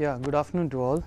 Yeah, good afternoon to all.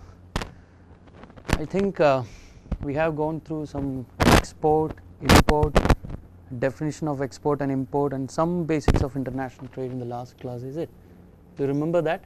I think uh, we have gone through some export, import, definition of export and import, and some basics of international trade in the last class, is it? Do you remember that?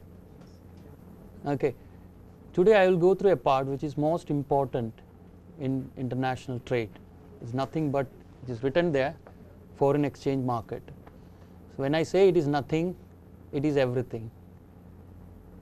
Okay. Today I will go through a part which is most important in international trade. It's nothing but it is written there foreign exchange market. So when I say it is nothing, it is everything.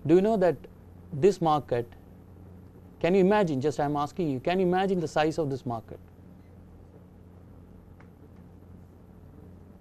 Do you know that this market, can you imagine, just I am asking you, can you imagine the size of this market?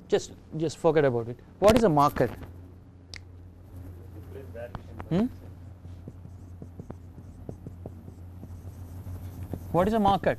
Just, just forget about it. What is a market? Hmm? What is a market?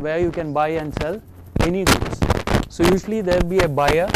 Where you can buy and sell any goods. So usually there will be a buyer,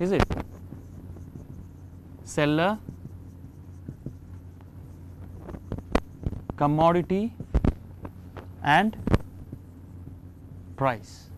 is it? Seller, commodity and price.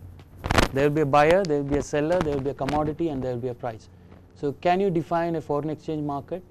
There will be a buyer, there will be a seller, there will be a commodity and there will be a price. So can you define a foreign exchange market?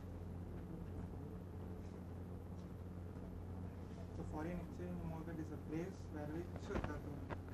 So foreign exchange market is a place where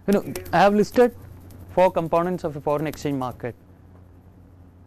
You know, I have listed four components of a foreign exchange market.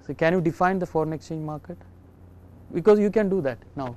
So can you define the foreign exchange market? Because you can do that now.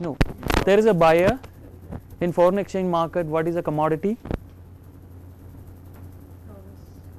No, there is a buyer in foreign exchange market. What is a commodity?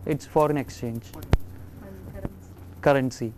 It's foreign exchange currency.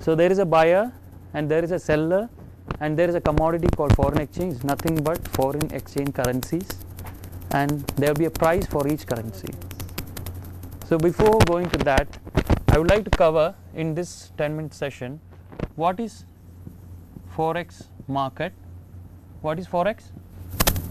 So there is a buyer and there is a seller and there is a commodity called foreign exchange, nothing but foreign exchange currencies and there will be a price for each currency. So before going to that, I would like to cover in this 10 minute session what is forex market, what is forex?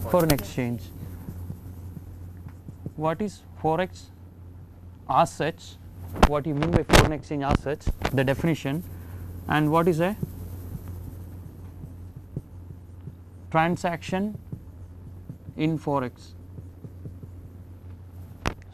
Foreign exchange. What is forex as such, what you mean by foreign exchange as such, the definition and what is a transaction in forex.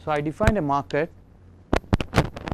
So I defined a market.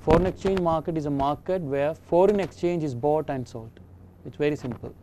Foreign exchange market is a market where foreign exchange is bought and sold. It's very simple.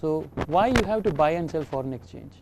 So why you have to buy and sell foreign exchange?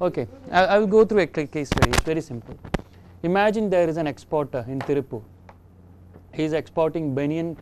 Okay, I, I will go through a case study. It's very simple. Imagine there is an exporter in Tirupur. He is exporting banian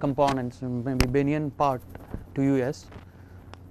components, maybe banian part to US.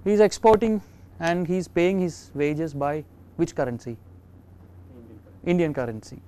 He is exporting and he is paying his wages by which currency? Indian currency.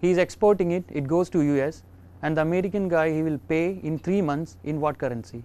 He is exporting it, it goes to US and the American guy he will pay in 3 months in what currency?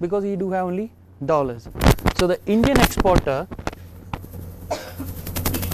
Because he do have only dollars. So the Indian exporter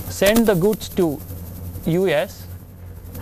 send the goods to US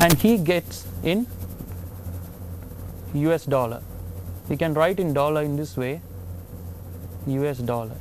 and he gets in US dollar. We can write in dollar in this way US dollar.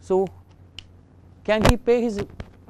So can he pay his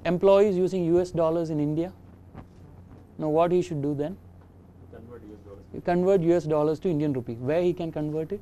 employees using US dollars in India? Now what he should do then? Convert US dollars to Indian rupee. Where he can convert it?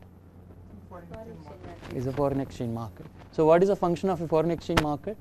foreign. Is a foreign exchange market. So what is the function of a foreign exchange market?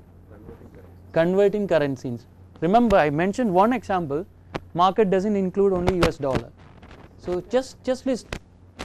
Converting currencies. Remember I mentioned one example, market doesn't include only US dollar. So just just list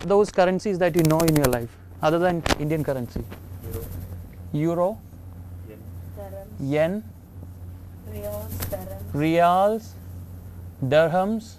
those currencies that you know in your life other than Indian currency. Euro, yen, Riyals, reals, dirhams,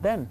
then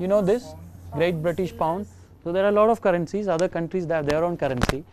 you know this? Great british pound. So there are a lot of currencies other countries that have their own currency.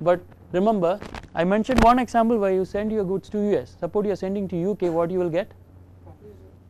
But remember i mentioned one example where you send your goods to us suppose you are sending to uk what you will get?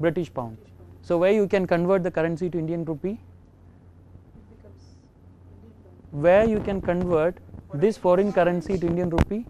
British pound. So where you can convert the currency to indian rupee? Where you can convert this foreign currency to indian rupee?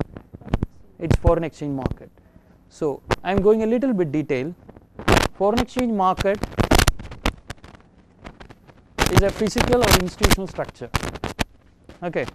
It's foreign exchange market. So i am going a little bit detail foreign exchange market is a physical or institutional structure. Okay.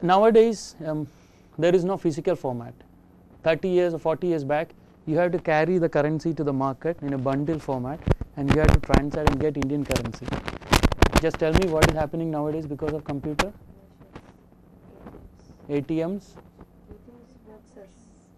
Nowadays um, there is no physical format. 30 years or 40 years back you have to carry the currency to the market in a bundle format and you have to transact and get indian currency. Just tell me what is happening nowadays because of computer? ATMs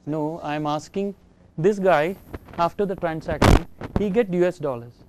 No, I am asking this guy after the transaction, he get US dollars.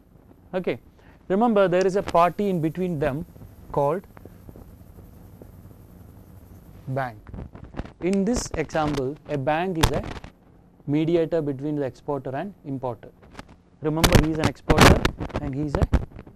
Okay. Remember, there is a party in between them called bank. In this example, a bank is a mediator between the exporter and importer. Remember, he is an exporter and he is a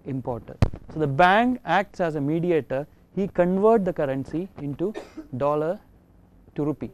importer. So the bank acts as a mediator. He convert the currency into dollar to rupee.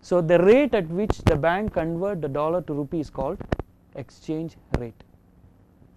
So the rate at which the bank convert the dollar to rupee is called exchange rate.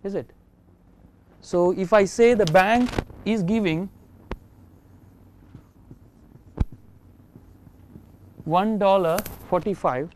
Is it? So if I say the bank is giving one dollar forty five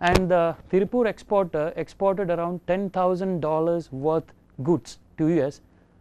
and the Tirupur exporter exported around ten thousand dollars worth goods to US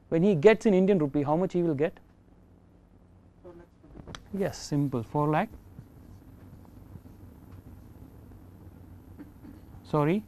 when he gets in Indian rupee how much he will get? Yes, simple 4 lakh. Sorry,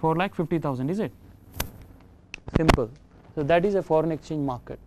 4 lakh 50,000 is it? Simple. So that is a foreign exchange market.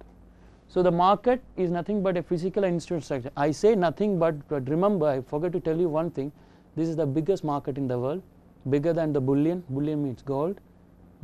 So the market is nothing but a physical and structure. I say nothing but, but remember I forgot to tell you one thing. This is the biggest market in the world, bigger than the bullion. Bullion means gold,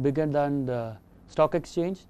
bigger than the stock exchange.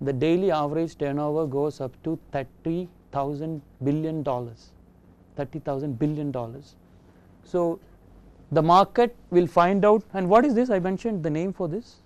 The daily average turnover goes up to 30,000 billion dollars. 30,000 billion dollars. So the market will find out and what is this I mentioned the name for this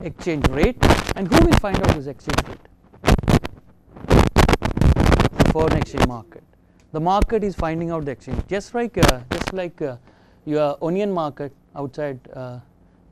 exchange rate and who will find out this exchange rate? The foreign exchange market. The market is finding out the exchange. Just like uh, just like uh, your onion market outside uh,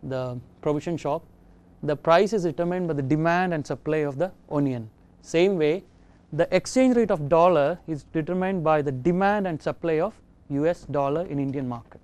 the provision shop the price is determined by the demand and supply of the onion. Same way the exchange rate of dollar is determined by the demand and supply of US dollar in Indian market.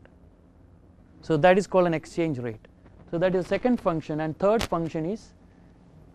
So that is called an exchange rate. So that is the second function and third function is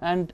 and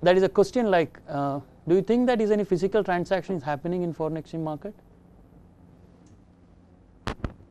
that is a question like uh, do you think that is any physical transaction is happening in foreign exchange market?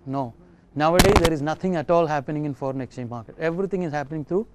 No. Nowadays there is nothing at all happening in foreign exchange market. Everything is happening through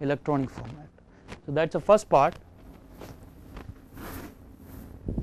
electronic format. So that's the first part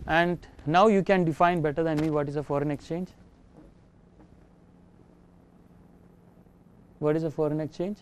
and now you can define better than me what is a foreign exchange. What is a foreign? Exchange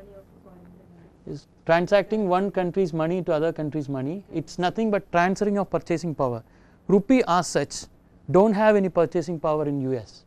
money of foreign country. Is transacting one country's money to other country's money. It's nothing but transferring of purchasing power. Rupee as such don't have any purchasing power in US.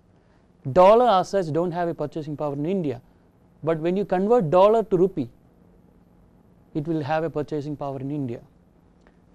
Dollar as such don't have a purchasing power in India. But when you convert dollar to rupee, it will have a purchasing power in India.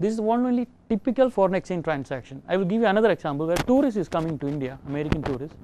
This is one only typical foreign exchange transaction. I will give you another example where tourist is coming to India, American tourist.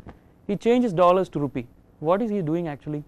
He changes dollars to rupee. What is he doing actually?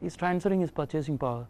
He is transferring his purchasing power.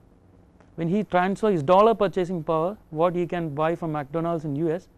When he transfer his dollar purchasing power, what he can buy from McDonald's in US,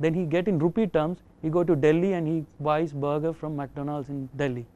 then he get in rupee terms, he go to Delhi and he buys burger from McDonald's in Delhi.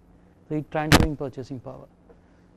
So he transferring purchasing power.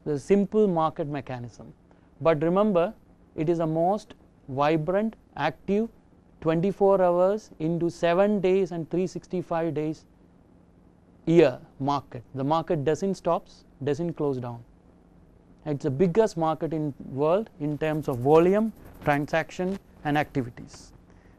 The simple market mechanism. But remember, it is a most vibrant, active 24 hours into 7 days and 365 days year market. The market doesn't stops, doesn't close down. It's the biggest market in world in terms of volume, transaction and activities.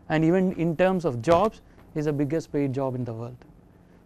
And even in terms of jobs is the biggest paid job in the world.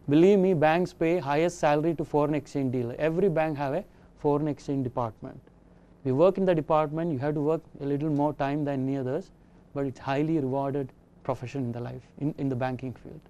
Believe me, banks pay highest salary to foreign exchange dealer. Every bank have a foreign exchange department. You work in the department, you have to work a little more time than any others, but it's highly rewarded profession in the life, in, in the banking field.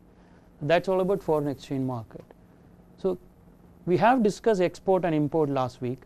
That's all about foreign exchange market. So we have discussed export and import last week.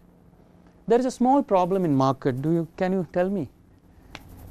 There is a small problem in market. Do you can you tell me?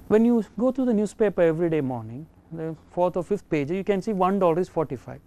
When you go through the newspaper every day morning, the fourth or fifth page, you can see one dollar is 45.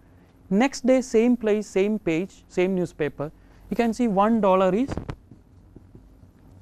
Next day, same place, same page, same newspaper, you can see one dollar is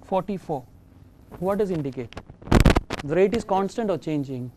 44. What does indicate? The rate is constant or changing?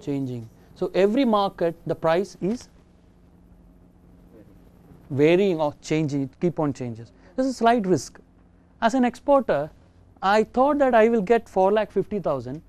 Changing. So every market, the price is varying or changing, it keep on changes. There's a slight risk. As an exporter, I thought that I will get 4 lakh 50,000,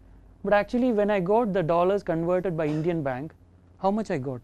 but actually when I got the dollars converted by Indian bank, how much I got?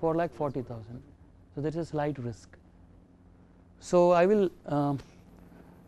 4 lakh 40,000. So there is a slight risk. So I will um,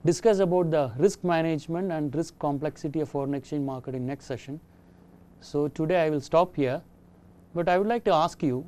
discuss about the risk management and risk complexity of foreign exchange market in next session. So today I will stop here, but I would like to ask you,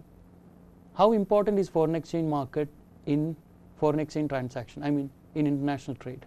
how important is foreign exchange market in foreign exchange transaction I mean in international trade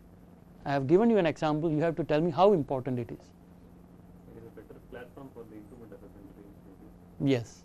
I have given you an example you have to tell me how important it is. It is a better platform for the improvement of the country. yes.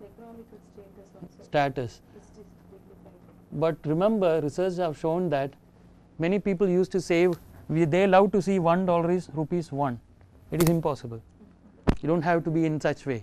Economical status also. Status. Is dis- dignified. but remember research have shown that many people used to save we, they love to see one dollar is rupees one. It is impossible. You don't have to be in such way.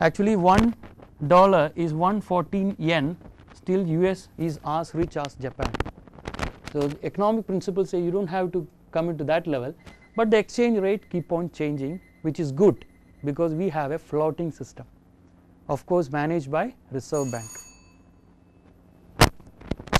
Actually one dollar is 114 yen. Still us is as rich as japan so economic principles say you don't have to come into that level but the exchange rate keep on changing which is good because we have a floating system of course managed by reserve bank.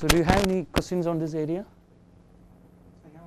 So do you have any questions on this area? Do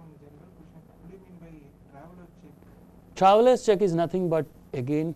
traveler's check is nothing but again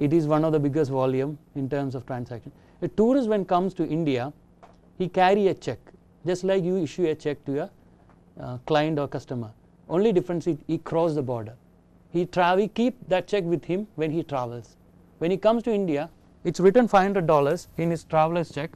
it is one of the biggest volume in terms of transaction. A tourist when comes to india he carry a check just like you issue a check to a uh, client or customer only difference is he cross the border. He he keep that check with him when he travels. When he comes to india it's written 500 dollars in his traveler's check.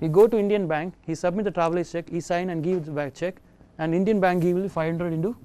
He go to indian bank he submit the traveler's check he sign and give the back check and indian bank give you 500 into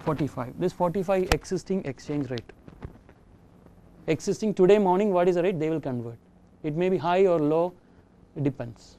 45 this 45 existing exchange rate. Existing today morning what is the rate? They will convert. It may be high or low it depends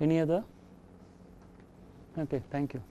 any other? Okay thank you